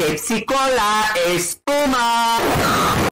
Pepsi Cola es Puma.